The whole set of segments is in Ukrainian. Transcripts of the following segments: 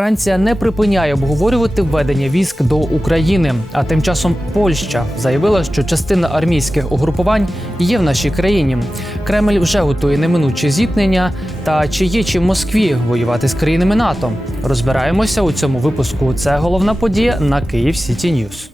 Франція не припиняє обговорювати введення військ до України. А тим часом Польща заявила, що частина армійських угрупувань є в нашій країні. Кремль вже готує неминуче зіткнення. Та чи є чим Москві воювати з країнами НАТО? Розбираємося у цьому випуску. Це головна подія на Київ Сіті Ньюс.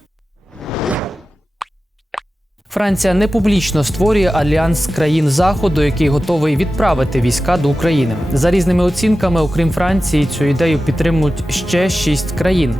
Франція не публічно створює альянс країн заходу, який готовий відправити війська до України. За різними оцінками, окрім Франції, цю ідею підтримують ще шість країн.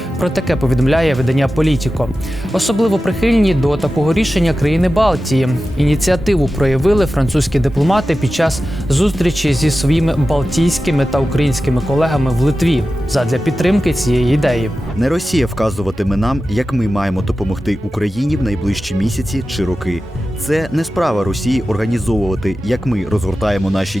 Про таке повідомляє видання Політіко. Особливо прихильні до такого рішення країни Балтії. Ініціативу проявили французькі дипломати під час зустрічі зі своїми балтійськими та українськими колегами в Литві задля підтримки цієї ідеї. Не Росія вказуватиме нам, як ми маємо допомогти Україні в найближчі місяці чи роки. Це не справа Росії організовувати, як ми розгортаємо наші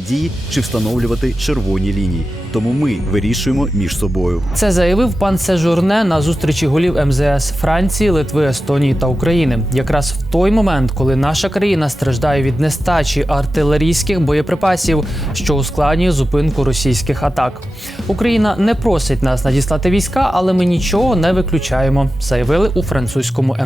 дії чи встановлювати червоні лінії. Тому ми вирішуємо між собою. Це заявив пан Сежурне на зустрічі голів МЗС Франції, Литви, Естонії та України. Якраз в той момент, коли наша країна страждає від нестачі артилерійських боєприпасів, що ускладнює зупинку російських атак. Україна не просить нас надіслати війська, але ми нічого не виключаємо, заявили у французькому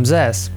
МЗС.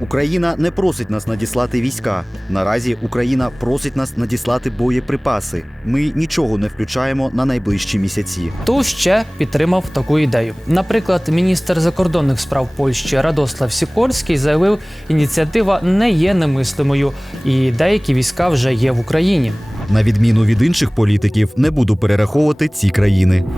Україна не просить нас надіслати війська. Наразі Україна просить нас надіслати боєприпаси. Ми нічого не включаємо на найближчі місяці. То ще підтримав таку ідею? Наприклад, міністр закордонних справ Польщі Радослав Сікорський заявив, ініціатива не є немислимою, і деякі війська вже є в Україні. На відміну від інших політиків, не буду перераховувати ці країни.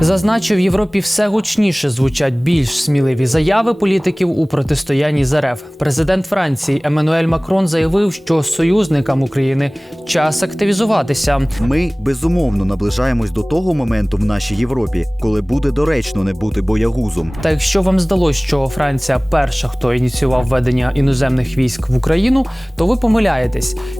Зазначив, в Європі все гучніше звучать більш сміливі заяви політиків у протистоянні з РФ. Президент Франції Еммануель Макрон заявив, що союзникам України час активізуватися. Ми безумовно наближаємось до того моменту в нашій Європі, коли буде доречно не бути боягузом. Та якщо вам здалось, що Франція перша, хто ініціював введення іноземних військ в Україну, то ви помиляєтесь.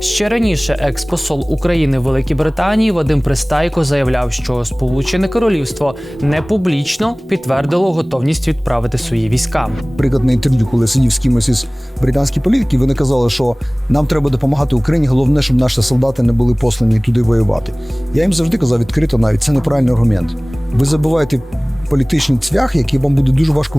Ще раніше експосол України в Великій Британії Вадим Пристайко заявляв, що Сполучене Королівство не публічно підтвердило готовність відправити свої війська. приклад на інтерв'ю, коли сидів з кимось із британських політиків, вони казали, що нам треба допомагати Україні. Головне, щоб наші солдати не були послані туди воювати. Я їм завжди казав відкрито, навіть це неправильний аргумент. Ви забуваєте політичний цвях, який вам буде дуже важко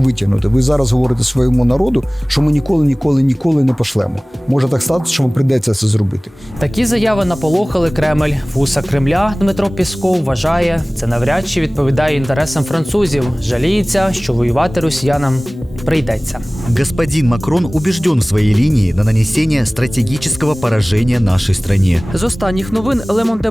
витягнути. Ви зараз говорите своєму народу, що ми ніколи, ніколи, ніколи не пошлемо. Може так статися, що вам прийдеться це зробити. Такі заяви наполохали Кремль. Вуса Кремля Дмитро Пісков вважає, це навряд чи відповідає інтересам французів. Жаліється, що воювати росіянам прийдеться. Господин Макрон убежден в своей линии на нанесение стратегического поражения нашей стране. З останніх новин Лемонте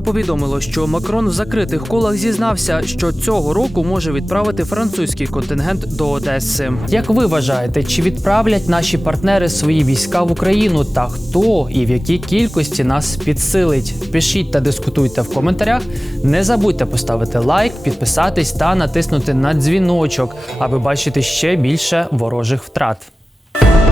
повідомило, що Макрон в закритих колах зізнався, що цього року може відправити французький контингент до Одеси. Як ви вважаєте, чи відправлять наші партнери свої війська в Україну? Та хто і в якій кількості нас підсилить? Пишіть та дискутуйте в коментарях. Не забудьте поставити лайк, підписатись та натиснути на дзвіночок, аби бачити ще більше ворожих втрат.